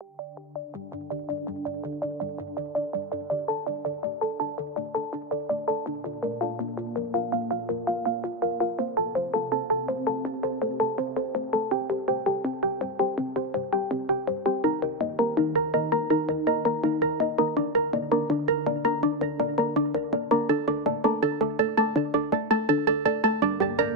you